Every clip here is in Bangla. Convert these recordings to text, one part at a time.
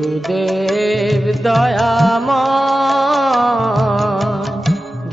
গুরুদেব দয়াময়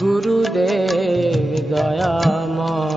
গুরুদেব দয়াময়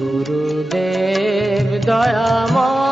গুরুদেব দয়াময়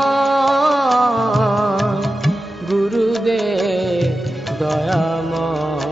গুরুদেব দয়াময়।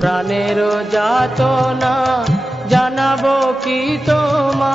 প্রাণের যাতনা জানাব কি তোমা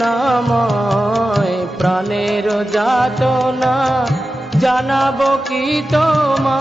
নাময় প্রাণের যাতনা জানাব কি তোমা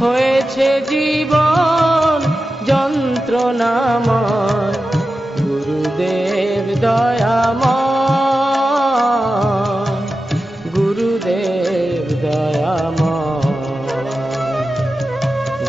হয়েছে জীবন যন্ত্রণাময়, গুরুদেব দয়াম গুরুদেব দয়াম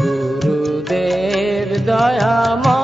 গুরুদেব দয়াম